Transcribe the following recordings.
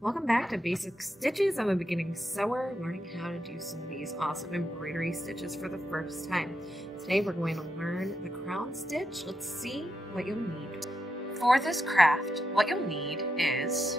Welcome back to Basic Stitches. I'm a beginning sewer learning how to do some of these awesome embroidery stitches for the first time. Today we're going to learn the crown stitch. Let's see what you'll need. For this craft, what you'll need is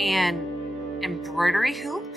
an embroidery hoop,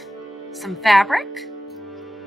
some fabric,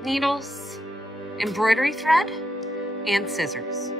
needles, embroidery thread, and scissors.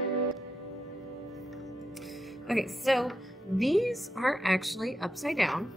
Okay, so these are actually upside down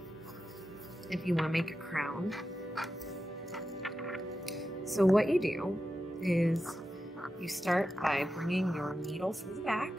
if you want to make a crown. So what you do is you start by bringing your needle through the back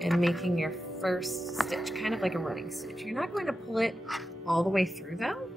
and making your first stitch, kind of like a running stitch. You're not going to pull it all the way through though,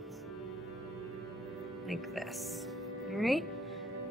like this, all right?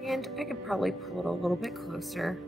And I could probably pull it a little bit closer.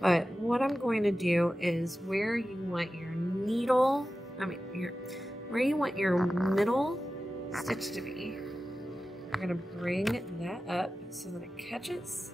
But what I'm going to do is where you want your needle I mean, your, where you want your middle stitch to be. You're going to bring that up so that it catches.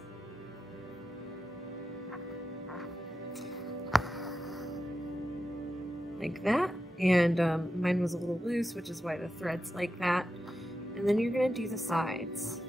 Like that. And um, mine was a little loose, which is why the thread's like that. And then you're going to do the sides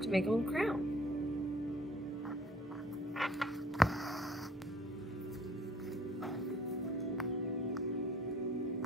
to make a little crown.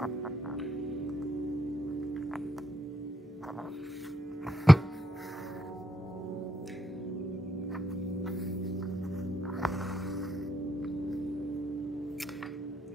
All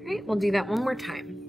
right, we'll do that one more time.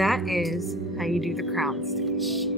That is how you do the crown stitch.